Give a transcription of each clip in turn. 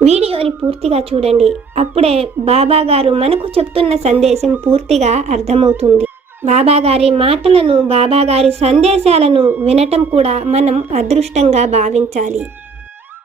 వీడియోని పూర్తిగా చూడండి. అప్పుడే బాబా గారు మనకు చెప్తున్న సందేశం పూర్తిగా అర్థమవుతుంది. బాబాగారి మాటలను బాబాగారి సందేశాలను వినటం కూడా మనం అదృష్టంగా భావించాలి.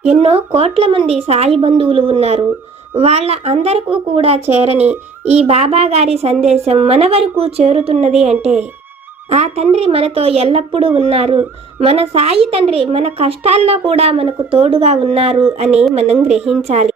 ఎన్నో కోట్ల మంది సాయి బంధువులు ఉన్నారు. వాళ్ళ అందరికీ కూడా చేరని ఈ బాబా గారి సందేశం మన వరకు చేరుతున్నది అంటే ఆ తండ్రి మనతో ఎల్లప్పుడూ ఉన్నారు. మన సాయి తండ్రి మన కష్టాల్లో కూడా మనకు తోడుగా ఉన్నారు అని మనం గ్రహించాలి.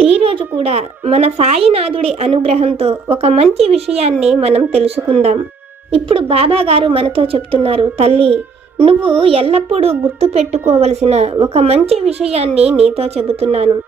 ఈరోజు కూడా మన సాయినాథుడి అనుగ్రహంతో ఒక మంచి విషయాన్ని మనం తెలుసుకుందాం. ఇప్పుడు బాబా గారు మనతో చెప్తున్నారు తల్లి నువ్వు ఎల్లప్పుడూ గుర్తు పెట్టుకోవలసిన ఒక మంచి విషయాన్ని నీతో చెబుతున్నాను.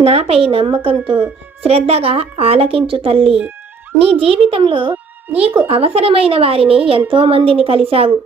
నాపై నమ్మకంతో శ్రద్ధగా ఆలకించు తల్లి. నీ జీవితంలో నీకు అవసరమైన వారిని ఎంతో మందిని కలిశావు.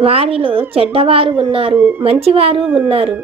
వారిలో చెడ్డవారు ఉన్నారు మంచివారు ఉన్నారు.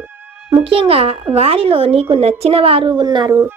ముఖ్యంగా వారిలో నీకు నచ్చిన వారు ఉన్నారు.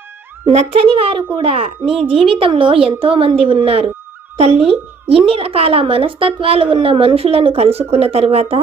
నచ్చని వారు కూడా నీ జీవితంలో ఎంతో మంది ఉన్నారు. తల్లి ఇన్ని రకాల మనస్తత్వాలు ఉన్న మనుషులను కలుసుకున్న తరువాత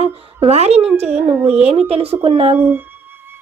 వారి నుంచి నువ్వు ఏమి తెలుసుకున్నావు?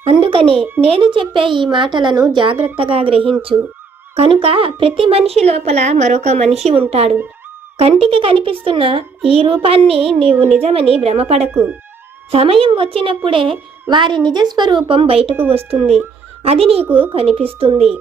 అందుకనే నేను చెప్పే ఈ మాటలను జాగ్రత్తగా గ్రహించు. కనుక ప్రతి మనిషి లోపల మరొక మనిషి ఉంటాడు. కంటికి కనిపిస్తున్న ఈ రూపాన్ని నీవు నిజమని భ్రమపడకు. సమయం వచ్చినప్పుడే వారి నిజస్వరూపం బయటకు వస్తుంది. అది నీకు కనిపిస్తుంది.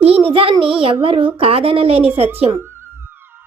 ఈ నిజాన్ని ఎవ్వరూ కాదనలేని సత్యం.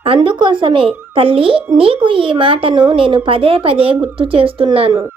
అందుకోసమే తల్లి నీకు ఈ మాటను నేను పదే పదే గుర్తు చేస్తున్నాను.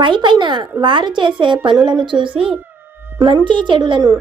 పై పైన వారు చేసే పనులను చూసి మంచి చెడులను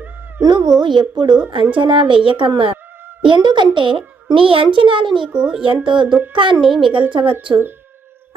నువ్వు ఎప్పుడు అంచనా వెయ్యకమ్మా ఎందుకంటే నీ అంచనాలు నీకు ఎంతో దుఃఖాన్ని మిగల్చవచ్చు.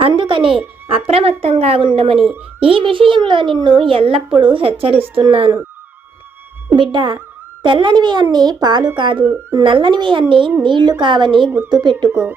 అందుకనే అప్రమత్తంగా ఉండమని ఈ విషయంలో నిన్ను ఎల్లప్పుడూ హెచ్చరిస్తున్నాను. బిడ్డ తెల్లనివి అన్నీ పాలు కాదు నల్లనివి అన్నీ నీళ్ళు కావని గుర్తుపెట్టుకో.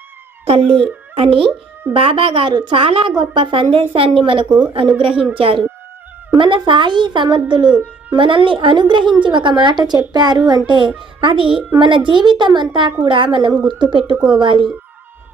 తల్లి అని బాబాగారు చాలా గొప్ప సందేశాన్ని మనకు అనుగ్రహించారు. మన సాయి సమర్థులు మనల్ని అనుగ్రహించి ఒక మాట చెప్పారు అంటే అది మన జీవితం అంతా కూడా మనం గుర్తుపెట్టుకోవాలి.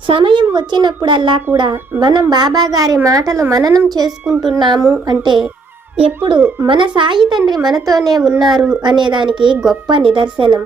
సమయం వచ్చినప్పుడల్లా కూడా మనం బాబాగారి మాటలు మననం చేసుకుంటున్నాము అంటే ఎప్పుడు మన సాయి తండ్రి మనతోనే ఉన్నారు అనేదానికి గొప్ప నిదర్శనం.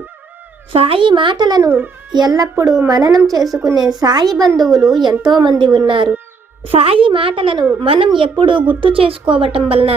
సాయి మాటలను ఎల్లప్పుడూ మననం చేసుకునే సాయి బంధువులు ఎంతోమంది ఉన్నారు. సాయి మాటలను మనం ఎప్పుడూ గుర్తు చేసుకోవటం వలన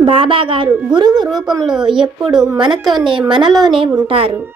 బాబా గారు గురువు రూపంలో ఎప్పుడు మనతోనే మనలోనే ఉంటారు.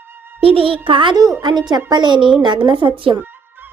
ఇది కాదు అని చెప్పలేని నగ్న సత్యం.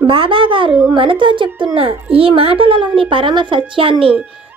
బాబాగారు మనతో చెప్తున్న ఈ మాటలలోని పరమ సత్యాన్ని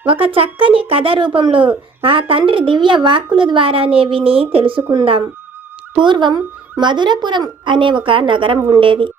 ఒక చక్కని కథ రూపంలో ఆ తండ్రి దివ్య వాక్కుల ద్వారానే విని తెలుసుకుందాం. పూర్వం మధురపురం అనే ఒక నగరం ఉండేది.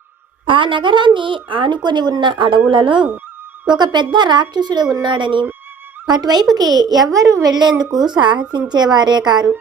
ఆ నగరాన్ని ఆనుకొని ఉన్న అడవులలో ఒక పెద్ద రాక్షసుడు ఉన్నాడని అటువైపుకి ఎవ్వరూ వెళ్ళేందుకు సాహసించేవారే కారు.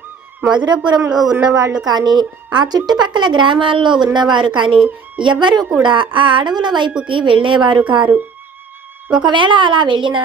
మధురపురంలో ఉన్నవాళ్ళు కానీ ఆ చుట్టుపక్కల గ్రామాల్లో ఉన్నవారు కానీ ఎవ్వరూ కూడా ఆ అడవుల వైపుకి వెళ్ళేవారు కారు. ఒకవేళ అలా వెళ్ళినా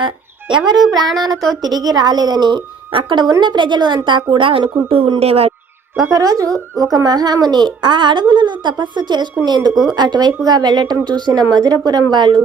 ఎవరూ ప్రాణాలతో తిరిగి రాలేదని అక్కడ ఉన్న ప్రజలు అంతా కూడా అనుకుంటూ ఉండేవాడు ఒకరోజు ఒక మహాముని ఆ అడవులను తపస్సు చేసుకునేందుకు అటువైపుగా వెళ్ళటం చూసిన మధురపురం వాళ్ళు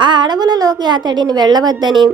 ఆ అడవులలోకి అతడిని వెళ్ళవద్దని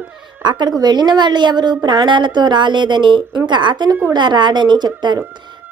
అక్కడికి వెళ్ళిన వాళ్ళు ఎవరు ప్రాణాలతో రాలేదని ఇంకా అతను కూడా రాడని చెప్తారు.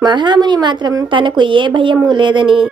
మహాముని మాత్రం తనకు ఏ భయము లేదని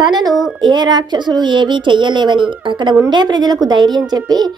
తనను ఏ రాక్షసులు ఏవీ చెయ్యలేవని అక్కడ ఉండే ప్రజలకు ధైర్యం చెప్పి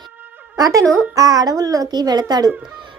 అతను ఆ అడవుల్లోకి వెళతాడు.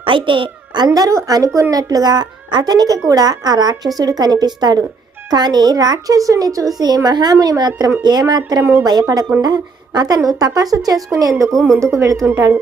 అయితే అందరూ అనుకున్నట్లుగా అతనికి కూడా ఆ రాక్షసుడు కనిపిస్తాడు. కానీ రాక్షసుని చూసి మహాముని మాత్రం ఏమాత్రము భయపడకుండా అతను తపస్సు చేసుకునేందుకు ముందుకు వెళుతుంటాడు.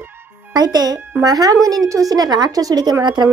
అయితే మహామునిని చూసిన రాక్షసుడికి మాత్రం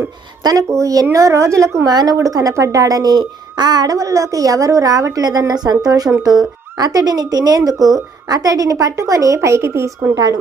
తనకు ఎన్నో రోజులకు మానవుడు కనపడ్డాడని ఆ అడవుల్లోకి ఎవరూ రావట్లేదన్న సంతోషంతో అతడిని తినేందుకు అతడిని పట్టుకొని పైకి తీసుకుంటాడు.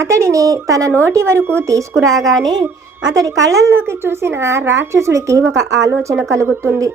అతడిని తన నోటి వరకు తీసుకురాగానే అతడి కళ్ళల్లోకి చూసిన రాక్షసుడికి ఒక ఆలోచన కలుగుతుంది.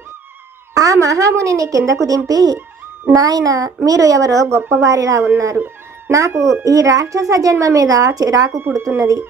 ఆ మహామునిని కిందకు దింపి నాయన మీరు ఎవరో గొప్పవారిలా ఉన్నారు. నాకు ఈ రాక్షస జన్మ మీద చిరాకు పుడుతున్నది.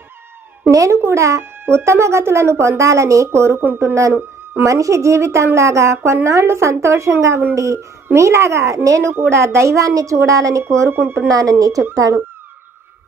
నేను కూడా ఉత్తమ గతులను పొందాలని కోరుకుంటున్నాను. మనిషి జీవితంలాగా కొన్నాళ్ళు సంతోషంగా ఉండి మీలాగా నేను కూడా దైవాన్ని చూడాలని కోరుకుంటున్నానని చెప్తాడు.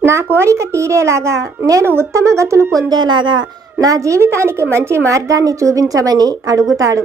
నా కోరిక తీరేలాగా నేను ఉత్తమ గతులు పొందేలాగా నా జీవితానికి మంచి మార్గాన్ని చూపించమని అడుగుతాడు.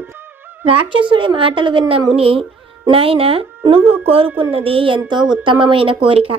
రాక్షసుడి మాటలు విన్న ముని నాయనా నువ్వు కోరుకున్నది ఎంతో ఉత్తమమైన కోరిక.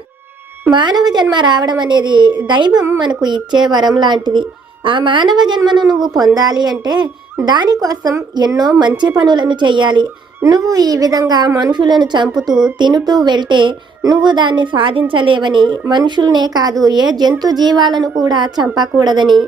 మానవ జన్మ రావడం అనేది దైవం మనకు ఇచ్చే వరం లాంటిది. ఆ మానవ జన్మను నువ్వు పొందాలి అంటే దానికోసం ఎన్నో మంచి పనులను చేయాలి. నువ్వు ఈ విధంగా మనుషులను చంపుతూ తినుతూ వెళ్తే నువ్వు దాన్ని సాధించలేవని మనుషులనే కాదు ఏ జంతు జీవాలను కూడా చంపకూడదని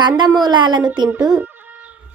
కందమూలాలను తింటూ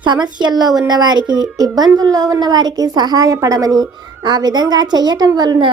సమస్యల్లో ఉన్నవారికి ఇబ్బందుల్లో ఉన్నవారికి సహాయపడమని ఆ విధంగా చెయ్యటం వలన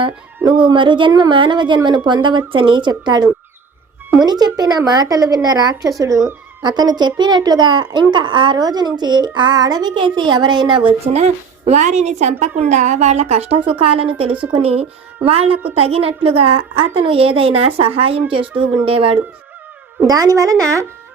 నువ్వు మరుజన్మ మానవ జన్మను పొందవచ్చని చెప్తాడు. ముని చెప్పిన మాటలు విన్న రాక్షసుడు అతను చెప్పినట్లుగా ఇంకా ఆ రోజు నుంచి ఆ అడవికేసి ఎవరైనా వచ్చినా వారిని చంపకుండా వాళ్ళ కష్ట సుఖాలను తెలుసుకుని వాళ్ళకు తగినట్లుగా అతను ఏదైనా సహాయం చేస్తూ ఉండేవాడు. దాని వలన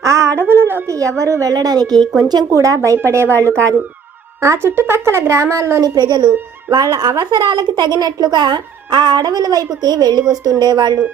ఆ అడవులలోకి ఎవరు వెళ్ళడానికి కొంచెం కూడా భయపడేవాళ్ళు కాదు. ఆ చుట్టుపక్కల గ్రామాల్లోని ప్రజలు వాళ్ళ అవసరాలకు తగినట్లుగా ఆ అడవుల వైపుకి వెళ్ళి వస్తుండేవాళ్ళు.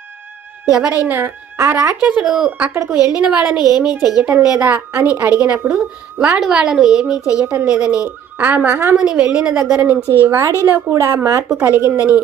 ఎవరైనా ఆ రాక్షసుడు అక్కడకు వెళ్ళిన వాళ్ళను ఏమీ చెయ్యటం లేదా? అని అడిగినప్పుడు వాడు వాళ్ళను ఏమీ చెయ్యటం లేదని ఆ మహాముని వెళ్ళిన దగ్గర నుంచి వాడిలో కూడా మార్పు కలిగిందని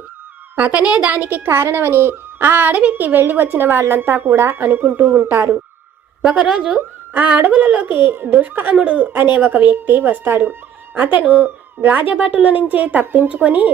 అతనే దానికి కారణమని ఆ అడవికి వెళ్ళి వచ్చిన వాళ్ళంతా కూడా అనుకుంటూ ఉంటారు. ఒకరోజు ఆ అడవులలోకి దుష్కాముడు అనే ఒక వ్యక్తి వస్తాడు. అతను రాజభటుల నుంచి తప్పించుకొని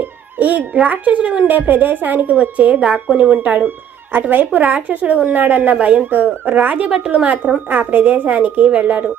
ఈ రాక్షసుడు ఉండే ప్రదేశానికి వచ్చి దాక్కుని ఉంటాడు. అటువైపు రాక్షసుడు ఉన్నాడన్న భయంతో రాజభటులు మాత్రం ఆ ప్రదేశానికి వెళ్ళారు.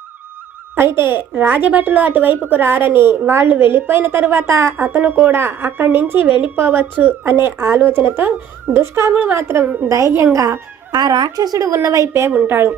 అయితే రాజభటులు అటువైపుకు రారని వాళ్ళు వెళ్ళిపోయిన తర్వాత అతను కూడా అక్కడి నుంచి వెళ్ళిపోవచ్చు అనే ఆలోచనతో దుష్కాముడు మాత్రం ధైర్యంగా ఆ రాక్షసుడు ఉన్నవైపే ఉంటాడు.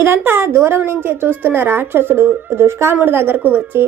ఇదంతా దూరం నుంచి చూస్తున్న రాక్షసుడు దుష్కాముడి దగ్గరకు వచ్చి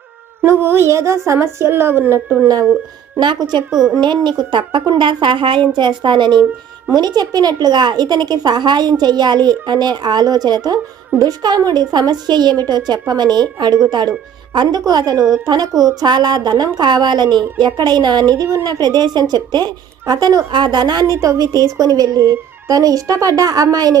నువ్వు ఏదో సమస్యల్లో ఉన్నట్టున్నావు. నాకు చెప్పు నేను నీకు తప్పకుండా సహాయం చేస్తానని. ముని చెప్పినట్లుగా ఇతనికి సహాయం చెయ్యాలి అనే ఆలోచనతో దుష్కాముడి సమస్య ఏమిటో చెప్పమని అడుగుతాడు. అందుకు అతను తనకు చాలా ధనం కావాలని ఎక్కడైనా నిధి ఉన్న ప్రదేశం చెప్తే అతను ఆ ధనాన్ని తవ్వి తీసుకొని వెళ్ళి తను ఇష్టపడ్డ అమ్మాయిని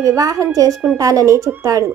వివాహం చేసుకుంటానని చెప్తాడు.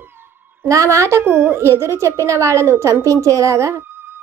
నా మాటకు ఎదురు చెప్పిన వాళ్ళను చంపించేలాగా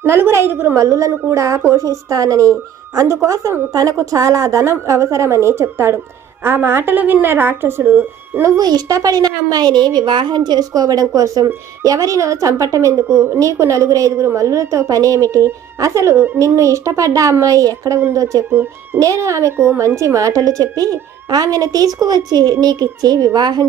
నలుగురు ఐదుగురు మల్లులను కూడా పోషిస్తానని అందుకోసం తనకు చాలా ధనం అవసరమని చెప్తాడు. ఆ మాటలు విన్న రాక్షసుడు నువ్వు ఇష్టపడిన అమ్మాయిని వివాహం చేసుకోవడం కోసం ఎవరినో చంపటం ఎందుకు నీకు నలుగురు ఐదుగురు మల్లులతో పనేమిటి? అసలు నిన్ను ఇష్టపడ్డ అమ్మాయి ఎక్కడ ఉందో చెప్పు. నేను ఆమెకు మంచి మాటలు చెప్పి ఆమెను తీసుకువచ్చి నీకిచ్చి వివాహం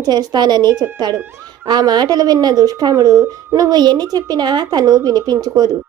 చేస్తానని చెప్తాడు. ఆ మాటలు విన్న దుష్కాముడు నువ్వు ఎన్ని చెప్పినా తను వినిపించుకోదు.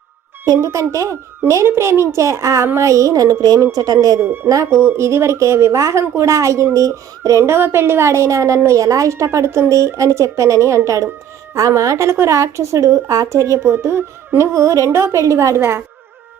ఎందుకంటే నేను ప్రేమించే ఆ అమ్మాయి నన్ను ప్రేమించటం లేదు. నాకు ఇదివరకే వివాహం కూడా అయ్యింది. రెండవ పెళ్ళివాడైనా నన్ను ఎలా ఇష్టపడుతుంది అని చెప్పానని అంటాడు. ఆ మాటలకు రాక్షసుడు ఆశ్చర్యపోతూ నువ్వు రెండవ పెళ్ళివాడివా?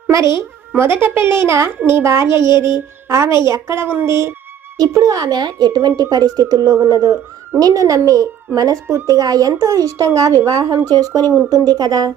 మరి మొదట పెళ్ళైన నీ భార్య ఏది? ఆమె ఎక్కడ ఉంది? ఇప్పుడు ఆమె ఎటువంటి పరిస్థితుల్లో ఉన్నదో? నిన్ను నమ్మి మనస్ఫూర్తిగా ఎంతో ఇష్టంగా వివాహం చేసుకొని ఉంటుంది కదా?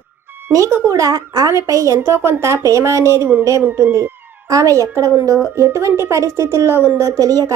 నీకు కూడా ఆమెపై ఎంతో కొంత ప్రేమ అనేది ఉండే ఉంటుంది. ఆమె ఎక్కడ ఉందో ఎటువంటి పరిస్థితుల్లో ఉందో తెలియక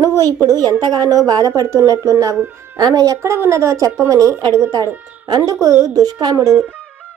నువ్వు ఇప్పుడు ఎంతగానో బాధపడుతున్నట్లున్నావు. ఆమె ఎక్కడ ఉన్నదో చెప్పమని అడుగుతాడు. అందుకు దుష్కాముడు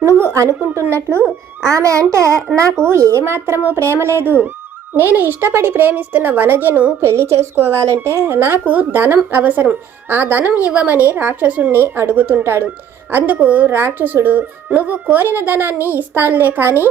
నువ్వు అనుకుంటున్నట్లు? ఆమె అంటే నాకు ఏమాత్రమూ ప్రేమ లేదు. నేను ఇష్టపడి ప్రేమిస్తున్న వనజను పెళ్ళి చేసుకోవాలంటే నాకు ధనం అవసరం. ఆ ధనం ఇవ్వమని రాక్షసుణ్ణి అడుగుతుంటాడు. అందుకు రాక్షసుడు నువ్వు కోరిన ధనాన్ని ఇస్తానులే కానీ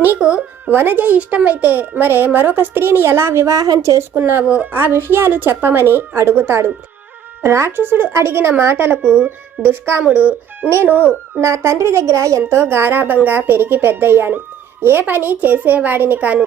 నీకు వనజ ఇష్టమైతే మరే మరొక స్త్రీని ఎలా వివాహం చేసుకున్నావో ఆ విషయాలు చెప్పమని అడుగుతాడు. రాక్షసుడు అడిగిన మాటలకు దుష్కాముడు నేను నా తండ్రి దగ్గర ఎంతో గారాభంగా పెరిగి పెద్దయ్యాను. ఏ పని చేసేవాడిని కాను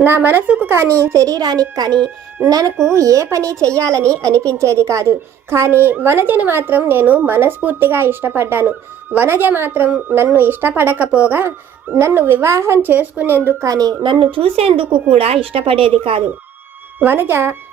నా మనసుకు కానీ శరీరానికి కానీ నాకు ఏ పని చెయ్యాలని అనిపించేది కాదు. కానీ వనజను మాత్రం నేను మనస్ఫూర్తిగా ఇష్టపడ్డాను. వనజ మాత్రం నన్ను ఇష్టపడకపోగా నన్ను వివాహం చేసుకునేందుకు కానీ నన్ను చూసేందుకు కూడా ఇష్టపడేది కాదు. వనజ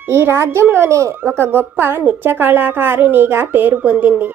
ఈ రాజ్యంలోనే ఒక గొప్ప నృత్య కళాకారునిగా పేరు పొందింది.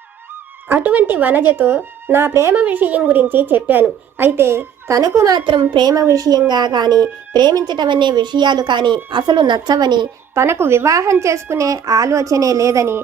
అటువంటి వనజతో నా ప్రేమ విషయం గురించి చెప్పాను. అయితే తనకు మాత్రం ప్రేమ విషయంగా కానీ ప్రేమించటం అనే విషయాలు కానీ అసలు నచ్చవని తనకు వివాహం చేసుకునే ఆలోచనే లేదని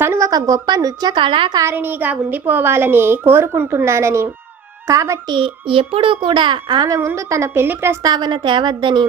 తను ఒక గొప్ప నృత్య కళాకారిణిగా ఉండిపోవాలని కోరుకుంటున్నానని. కాబట్టి ఎప్పుడూ కూడా ఆమె ముందు తన పెళ్ళి ప్రస్తావన తేవద్దని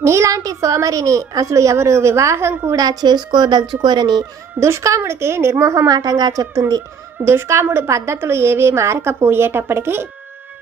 నీలాంటి సోమరిని అసలు ఎవరు వివాహం కూడా చేసుకోదలుచుకోరని దుష్కాముడికి నిర్మోహమాటంగా చెప్తుంది. దుష్కాముడు పద్ధతులు ఏవి మారకపోయేటప్పటికీ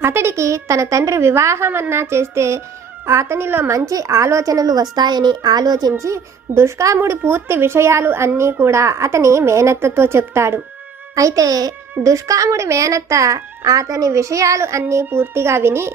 అతడికి తన తండ్రి వివాహం అన్నా చేస్తే అతనిలో మంచి ఆలోచనలు వస్తాయని ఆలోచించి దుష్కాముడి పూర్తి విషయాలు అన్నీ కూడా అతని మేనత్తతో చెప్తాడు. అయితే దుష్కాముడి మేనత్త అతని విషయాలు అన్నీ పూర్తిగా విని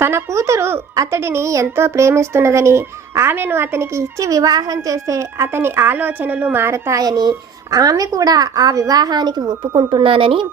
తన కూతురు అతడిని ఎంతో ప్రేమిస్తున్నదని ఆమెను అతనికి ఇచ్చి వివాహం చేస్తే అతని ఆలోచనలు మారతాయని ఆమె కూడా ఆ వివాహానికి ఒప్పుకుంటున్నానని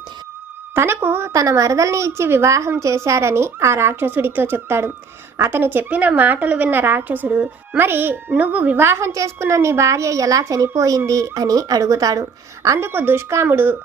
తనకు తన మరదల్ని ఇచ్చి వివాహం చేశారని ఆ రాక్షసుడితో చెప్తాడు. అతను చెప్పిన మాటలు విన్న రాక్షసుడు మరి నువ్వు వివాహం చేసుకున్న నీ భార్య ఎలా చనిపోయింది? అని అడుగుతాడు. అందుకు దుష్కాముడు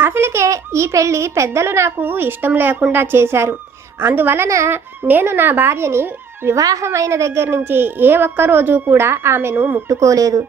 అసలుకే ఈ పెళ్ళి పెద్దలు నాకు ఇష్టం లేకుండా చేశారు. అందువలన నేను నా భార్యని వివాహమైన దగ్గర నుంచి ఏ ఒక్క రోజు కూడా ఆమెను ముట్టుకోలేదు.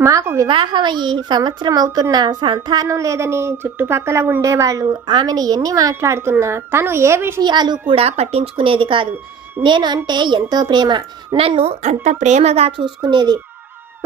మాకు వివాహమయ్యి సంవత్సరం అవుతున్నా సంతానం లేదని చుట్టుపక్కల ఉండేవాళ్ళు. ఆమెను ఎన్ని మాట్లాడుతున్నా తను ఏ విషయాలు కూడా పట్టించుకునేది కాదు. నేను అంటే ఎంతో ప్రేమ. నన్ను అంత ప్రేమగా చూసుకునేది.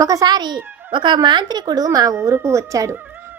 ఒకసారి ఒక మాంత్రికుడు మా ఊరుకు వచ్చాడు.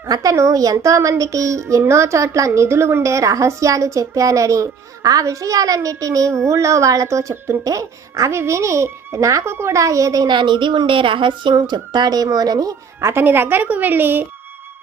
అతను ఎంతోమందికి ఎన్నో చోట్ల నిధులు ఉండే రహస్యాలు చెప్పానని. ఆ విషయాలన్నిటినీ ఊళ్ళో వాళ్ళతో చెప్తుంటే అవి విని నాకు కూడా ఏదైనా నిధి ఉండే రహస్యం చెప్తాడేమోనని అతని దగ్గరకు వెళ్ళి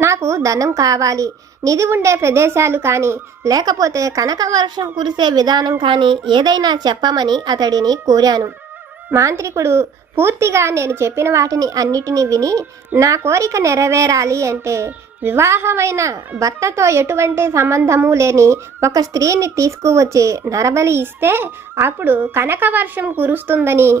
నాకు ధనం కావాలి నిధి ఉండే ప్రదేశాలు కానీ లేకపోతే కనక వర్షం కురిసే విధానం కానీ ఏదైనా చెప్పమని అతడిని కోరాను. మాంత్రికుడు పూర్తిగా నేను చెప్పిన వాటిని అన్నిటినీ విని నా కోరిక నెరవేరాలి అంటే వివాహమైన భర్తతో ఎటువంటి సంబంధము లేని ఒక స్త్రీని తీసుకువచ్చి నరబలి ఇస్తే అప్పుడు కనక వర్షం కురుస్తుందని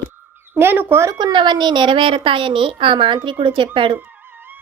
నేను కోరుకున్నవన్నీ నెరవేరుతాయని ఆ మాంత్రికుడు చెప్పాడు.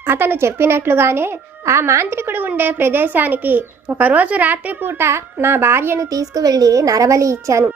అతను చెప్పినట్లుగానే ఆ మాంత్రికుడు ఉండే ప్రదేశానికి ఒకరోజు రాత్రిపూట నా భార్యను తీసుకువెళ్ళి నరబలి ఇచ్చాను.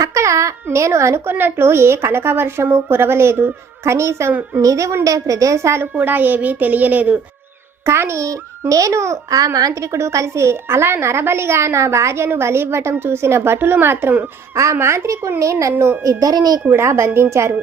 అక్కడ నేను అనుకున్నట్లు ఏ కనకవర్షము కురవలేదు. కనీసం నిధి ఉండే ప్రదేశాలు కూడా ఏవీ తెలియలేదు. కానీ నేను ఆ మాంత్రికుడు కలిసి అలా నరబలిగా నా భార్యను బలి ఇవ్వటం చూసిన భటులు మాత్రం ఆ మాంత్రికుణ్ణి నన్ను ఇద్దరినీ కూడా బంధించారు.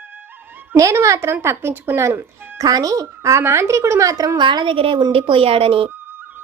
నేను మాత్రం తప్పించుకున్నాను. కానీ ఆ మాంత్రికుడు మాత్రం వాళ్ళ దగ్గరే ఉండిపోయాడని.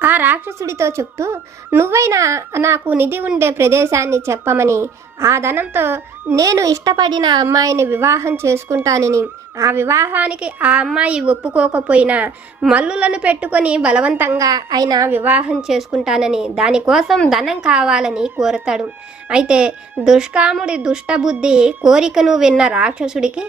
ఆ రాక్షసుడితో చెప్తూ నువ్వైనా నాకు నిధి ఉండే ప్రదేశాన్ని చెప్పమని ఆ ధనంతో నేను ఇష్టపడిన అమ్మాయిని వివాహం చేసుకుంటానని. ఆ వివాహానికి ఆ అమ్మాయి ఒప్పుకోకపోయినా మల్లులను పెట్టుకొని బలవంతంగా ఆయన వివాహం చేసుకుంటానని దానికోసం ధనం కావాలని కోరతాడు. అయితే దుష్కాముడి దుష్టబుద్ధి కోరికను విన్న రాక్షసుడికి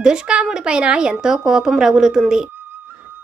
దుష్కాముడి పైన ఎంతో కోపం రగులుతుంది.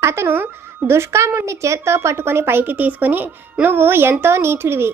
అతను దుష్కాముణ్ణి చేత్తో పట్టుకొని పైకి తీసుకొని నువ్వు ఎంతో నీచుడివి.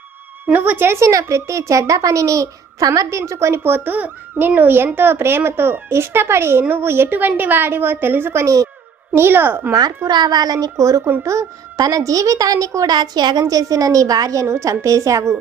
నువ్వు చేసిన ప్రతి చెడ్డ పనిని సమర్థించుకొని పోతూ నిన్ను ఎంతో ప్రేమతో ఇష్టపడి నువ్వు ఎటువంటి వాడివో తెలుసుకొని నీలో మార్పు రావాలని కోరుకుంటూ తన జీవితాన్ని కూడా త్యాగం చేసిన నీ భార్యను చంపేశావు.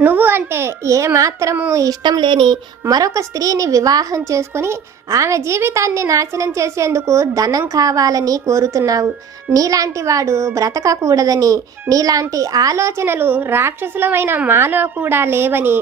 నువ్వు అంటే ఏ మాత్రము ఇష్టం లేని మరొక స్త్రీని వివాహం చేసుకొని ఆమె జీవితాన్ని నాశనం చేసేందుకు ధనం కావాలని కోరుతున్నావు. నీలాంటి వాడు బ్రతకకూడదని నీలాంటి ఆలోచనలు రాక్షసులమైన మాలో కూడా లేవని.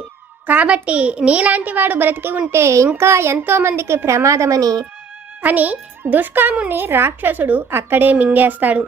కాబట్టి నీలాంటి వాడు బ్రతికి ఉంటే ఇంకా ఎంతోమందికి ప్రమాదమని అని దుష్కాముణ్ణి రాక్షసుడు అక్కడే మింగేస్తాడు.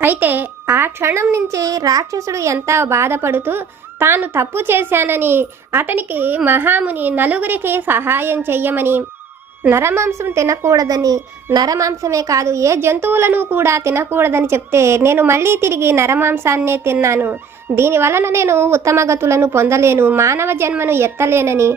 అయితే ఆ క్షణం నుంచి రాక్షసుడు ఎంత బాధపడుతూ తాను తప్పు చేశానని అతనికి మహాముని నలుగురికి సహాయం చెయ్యమని. నరమాంసం తినకూడదని నరమాంసమే కాదు ఏ జంతువులను కూడా తినకూడదని చెప్తే నేను మళ్ళీ తిరిగి నరమాంసాన్నే తిన్నాను. దీని వలన నేను ఉత్తమగతులను పొందలేను మానవ జన్మను ఎత్తలేనని.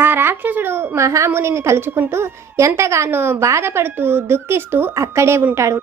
ఆ రాక్షసుడు మహామునిని తలుచుకుంటూ ఎంతగానో బాధపడుతూ దుఃఖిస్తూ అక్కడే ఉంటాడు.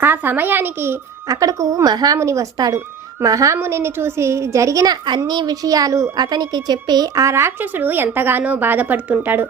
ఆ సమయానికి అక్కడకు మహాముని వస్తాడు. మహామునిని చూసి జరిగిన అన్ని విషయాలు అతనికి చెప్పి ఆ రాక్షసుడు ఎంతగానో బాధపడుతుంటాడు.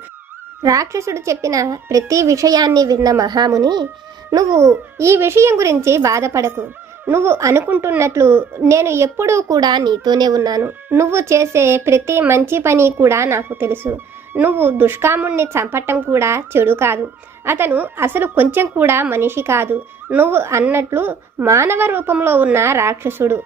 రాక్షసుడు చెప్పిన ప్రతి విషయాన్ని విన్న మహాముని నువ్వు ఈ విషయం గురించి బాధపడకు. నువ్వు అనుకుంటున్నట్లు నేను ఎప్పుడూ కూడా నీతోనే ఉన్నాను. నువ్వు చేసే ప్రతి మంచి పని కూడా నాకు తెలుసు. నువ్వు దుష్కాముణ్ణి చంపటం కూడా చెడు కాదు. అతను అసలు కొంచెం కూడా మనిషి కాదు. నువ్వు అన్నట్లు మానవ రూపంలో ఉన్న రాక్షసుడు.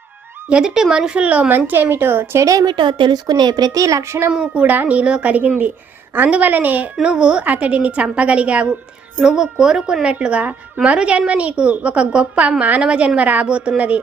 ఎదుటి మనుషుల్లో మంచేమిటో చెడేమిటో తెలుసుకునే ప్రతి లక్షణము కూడా నీలో కలిగింది. అందువలనే నువ్వు అతడిని చంపగలిగావు. నువ్వు కోరుకున్నట్లుగా మరు జన్మ నీకు ఒక గొప్ప మానవ జన్మ రాబోతున్నది.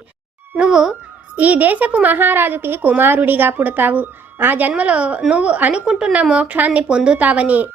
నువ్వు ఈ దేశపు మహారాజుకి కుమారుడిగా పుడతావు. ఆ జన్మలో నువ్వు అనుకుంటున్న మోక్షాన్ని పొందుతావని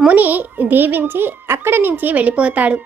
ముని దీవించి అక్కడి నుంచి వెళ్ళిపోతాడు.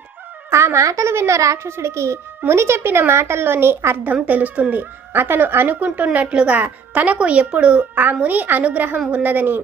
ఆ మాటలు విన్న రాక్షసుడికి ముని చెప్పిన మాటల్లోని అర్థం తెలుస్తుంది. అతను అనుకుంటున్నట్లుగా తనకు ఎప్పుడు ఆ ముని అనుగ్రహం ఉన్నదని.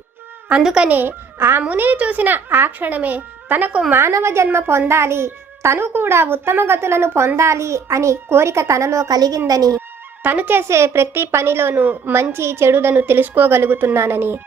అందుకనే ఆ మునిని చూసిన ఆ క్షణమే తనకు మానవ జన్మ పొందాలి తను కూడా ఉత్తమ గతులను పొందాలి అని కోరిక తనలో కలిగిందని తను చేసే ప్రతి పనిలోనూ మంచి చెడులను తెలుసుకోగలుగుతున్నానని.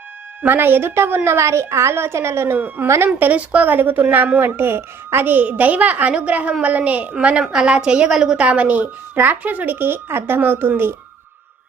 మన ఎదుట ఉన్న వారి ఆలోచనలను మనం తెలుసుకోగలుగుతున్నాము అంటే అది దైవ అనుగ్రహం వల్లనే మనం అలా చేయగలుగుతామని రాక్షసుడికి అర్థమవుతుంది.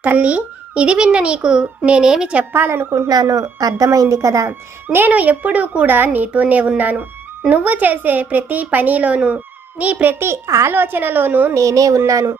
తల్లి ఇది విన్న నీకు నేనేమి చెప్పాలనుకుంటున్నానో అర్థమైంది కదా. నేను ఎప్పుడూ కూడా నీతోనే ఉన్నాను. నువ్వు చేసే ప్రతి పనిలోనూ నీ ప్రతి ఆలోచనలోనూ నేనే ఉన్నాను.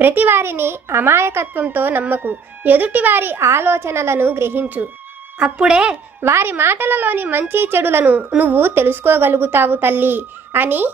ప్రతి వారిని అమాయకత్వంతో నమ్మకు. ఎదుటివారి ఆలోచనలను గ్రహించు. అప్పుడే వారి మాటలలోని మంచి చెడులను నువ్వు తెలుసుకోగలుగుతావు తల్లి అని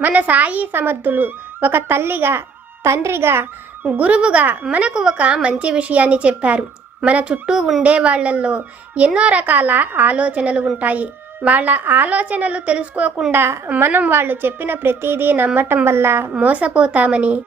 మన సాయి సమర్థులు ఒక తల్లిగా తండ్రిగా గురువుగా మనకు ఒక మంచి విషయాన్ని చెప్పారు. మన చుట్టూ ఉండే వాళ్ళల్లో ఎన్నో రకాల ఆలోచనలు ఉంటాయి. వాళ్ళ ఆలోచనలు తెలుసుకోకుండా మనం వాళ్ళు చెప్పిన ప్రతిదీ నమ్మటం వల్ల మోసపోతామని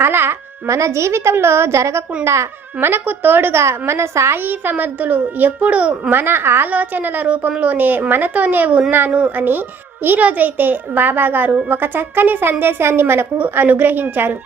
అలా మన జీవితంలో జరగకుండా మనకు తోడుగా మన సాయి సమర్థులు ఎప్పుడు మన ఆలోచనల రూపంలోనే మనతోనే ఉన్నాను అని ఈరోజైతే బాబా గారు ఒక చక్కని సందేశాన్ని మనకు అనుగ్రహించారు.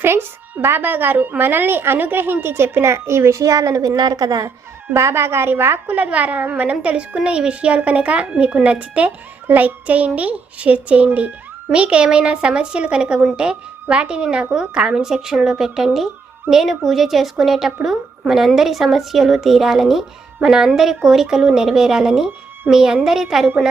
ఫ్రెండ్స్ బాబా గారు మనల్ని అనుగ్రహించి చెప్పిన ఈ విషయాలను విన్నారు కదా? బాబా గారి వాక్కుల ద్వారా మనం తెలుసుకున్న ఈ విషయాలు కనుక మీకు నచ్చితే లైక్ చేయండి షేర్ చేయండి. మీకేమైనా సమస్యలు కనుక ఉంటే వాటిని నాకు కామెంట్ సెక్షన్లో పెట్టండి. నేను పూజ చేసుకునేటప్పుడు మనందరి సమస్యలు తీరాలని మన అందరి కోరికలు నెరవేరాలని మీ అందరి తరపున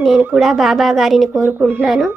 నేను కూడా బాబా గారిని కోరుకుంటున్నాను.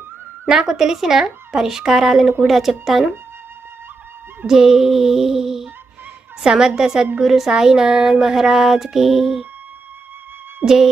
నాకు తెలిసిన పరిష్కారాలను కూడా చెప్తాను. జై సమర్థ సద్గురు సాయినాథ్ మహారాజ్కి జై